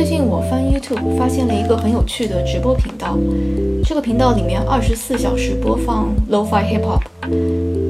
最近我翻 YouTube 发现了一个很有趣的直播频道，这个频道里面二十四小时播放 Lo-Fi Hip Hop。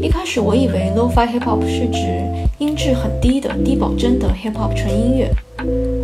一开始我以为 Lo-Fi Hip Hop 是指音质很低的低保真的 Hip Hop 纯音乐。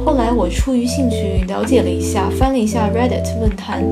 后来我出于兴趣了解了一下，翻了一下 Reddit 论坛，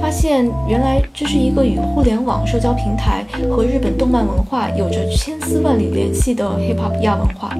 发现原来这是一个与互联网社交平台和日本动漫文化有着千丝万缕联系的 Hip Hop 亚文化。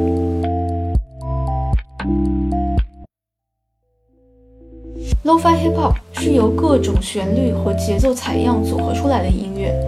Lo-Fi Hip Hop 是由各种旋律和节奏采样组合出来的音乐。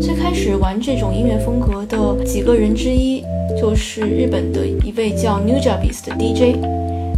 最开始玩这种音乐风格的几个人之一，就是日本的一位叫 Nujabes 的 DJ。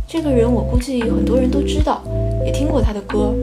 这个人我估计很多人都知道，也听过他的歌。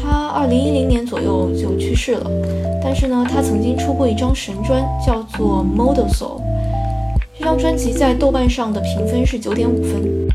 他二零一零年左右就去世了，但是呢，他曾经出过一张神专，叫做 Model Soul。这张专辑在豆瓣上的评分是九点五分。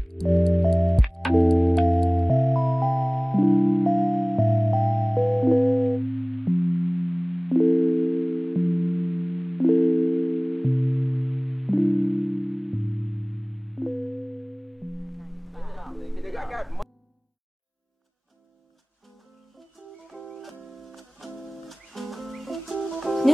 New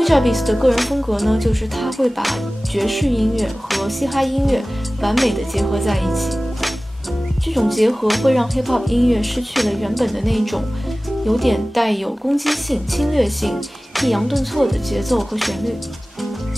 j a b i s 的个人风格呢，就是他会把爵士音乐和嘻哈音乐完美的结合在一起。这种结合会让 Hip Hop 音乐失去了原本的那种有点带有攻击性、侵略性、抑扬顿挫的节奏和旋律，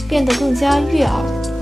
变得更加悦耳。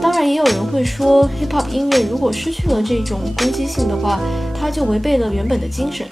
当然，也有人会说，Hip Hop 音乐如果失去了这种攻击性的话，它就违背了原本的精神。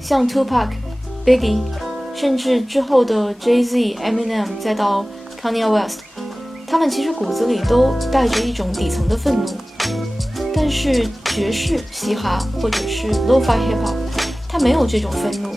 像 Tupac、Biggie。甚至之后的 Jay Z、Eminem，再到 Kanye West，他们其实骨子里都带着一种底层的愤怒。但是爵士、嘻哈或者是 Lo-Fi Hip Hop，它没有这种愤怒，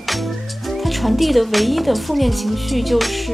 它传递的唯一的负面情绪就是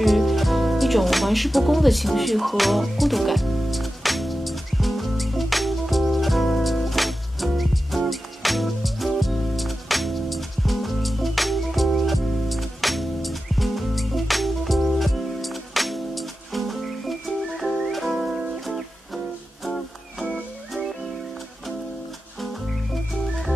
种玩世不恭的情绪和孤独感。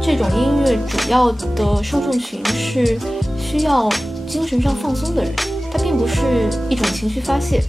这种音乐主要的受众群是需要精神上放松的人，它并不是一种情绪发泄。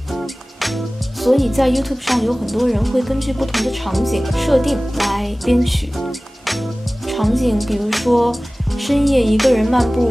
所以在 YouTube 上有很多人会根据不同的场景设定来编曲。场景比如说深夜一个人漫步、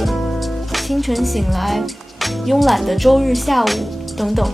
清晨醒来、慵懒的周日下午等等。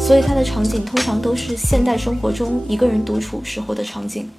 所以它的场景通常都是现代生活中一个人独处时候的场景。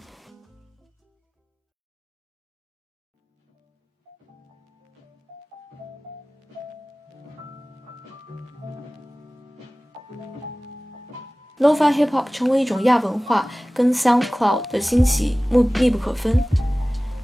Lo-Fi Hip Hop 成为一种亚文化，跟 SoundCloud 的兴起密密不可分。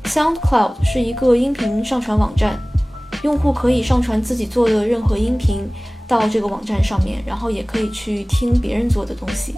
SoundCloud 是一个音频上传网站，用户可以上传自己做的任何音频到这个网站上面，然后也可以去听别人做的东西。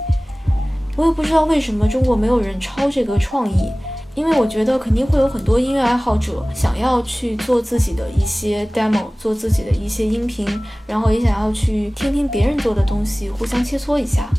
我也不知道为什么中国没有人抄这个创意，因为我觉得肯定会有很多音乐爱好者想要去做自己的一些 demo，做自己的一些音频，然后也想要去听听别人做的东西，互相切磋一下。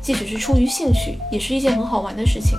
即使是出于兴趣，也是一件很好玩的事情。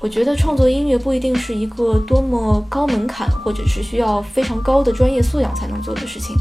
我觉得创作音乐不一定是一个多么高门槛，或者是需要非常高的专业素养才能做的事情。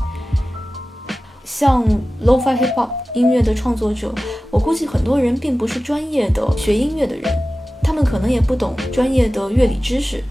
像 Lo-Fi Hip Hop 音乐的创作者，我估计很多人并不是专业的学音乐的人，他们可能也不懂专业的乐理知识，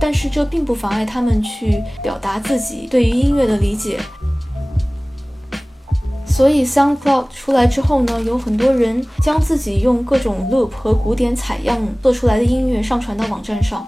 但是这并不妨碍他们去表达自己对于音乐的理解。所以 SoundCloud 出来之后呢，有很多人将自己用各种 loop 和古典采样做出来的音乐上传到网站上。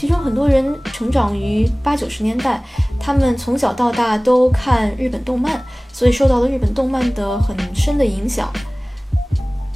其中很多人成长于八九十年代，他们从小到大都看日本动漫，所以受到了日本动漫的很深的影响。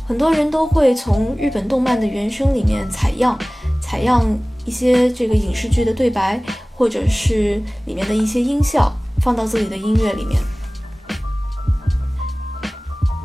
很多人都会从日本动漫的原声里面采样，采样一些这个影视剧的对白，或者是里面的一些音效，放到自己的音乐里面。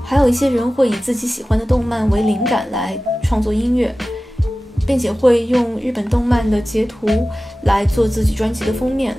还有一些人会以自己喜欢的动漫为灵感来创作音乐，并且会用日本动漫的截图来做自己专辑的封面。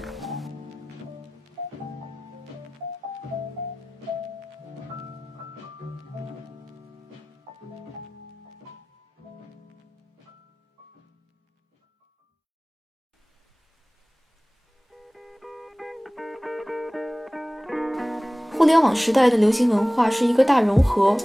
互联网时代的流行文化是一个大融合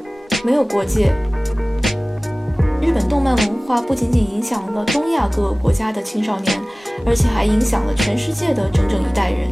没有国界。日本动漫文化不仅仅影响了东亚各个国家的青少年，而且还影响了全世界的整整一代人。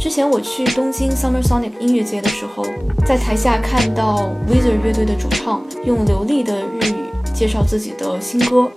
之前我去东京 Summer Sonic 音乐节的时候，在台下看到 Weezer 乐队的主唱用流利的日语介绍自己的新歌，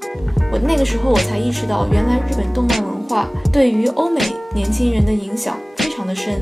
我那个时候我才意识到，原来日本动漫文化对于欧美年轻人的影响非常的深。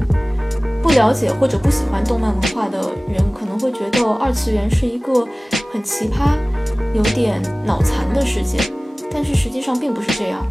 不了解或者不喜欢动漫文化的人可能会觉得二次元是一个很奇葩。有点脑残的世界，但是实际上并不是这样。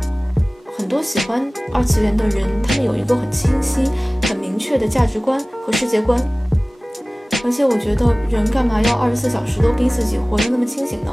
很多喜欢二次元的人，他们有一个很清晰、很明确的价值观和世界观。而且我觉得，人干嘛要二十四小时都逼自己活得那么清醒呢？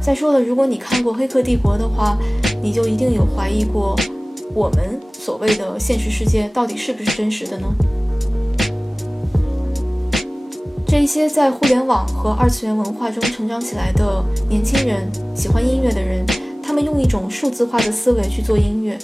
再说了，如果你看过《黑客帝国》的话，你就一定有怀疑过，我们所谓的现实世界到底是不是真实的呢？这一些在互联网和二次元文化中成长起来的年轻人，喜欢音乐的人，他们用一种数字化的思维去做音乐，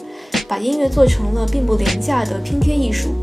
把音乐做成了并不廉价的拼贴艺术。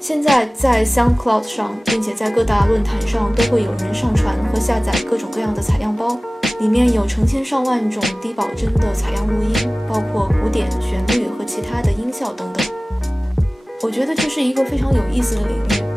现在在 SoundCloud 上，并且在各大论坛上，都会有人上传和下载各种各样的采样包，里面有成千上万种低保真的采样录音，包括古典旋律和其他的音效等等。我觉得这是一个非常有意思的领域。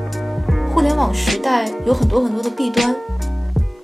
互联网时代有很多很多的弊端，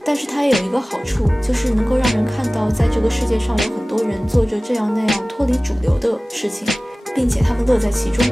但是它也有一个好处，就是能够让人看到，在这个世界上有很多人做着这样那样脱离主流的事情，并且他们乐在其中。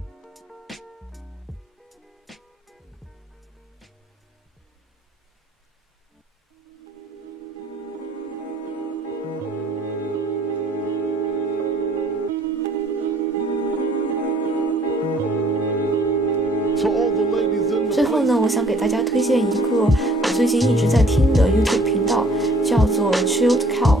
后呢，我想给大家推荐一个我最近一直在听的 YouTube 频道，叫做 Chilled Cow。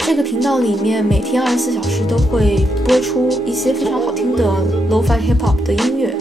这个频道里面每天二十四小时都会播出一些非常好听的 Lo-Fi Hip Hop 的音乐。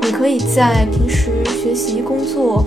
你可以在平时学习、工作、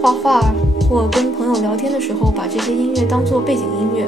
画画或跟朋友聊天的时候，把这些音乐当做背景音乐。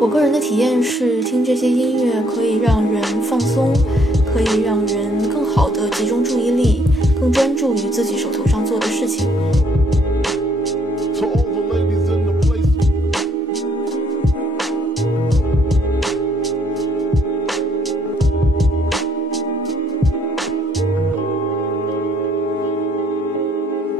我个人的体验是，听这些音乐可以让人放松。可以让人更好的集中注意力，更专注于自己手头上做的事情。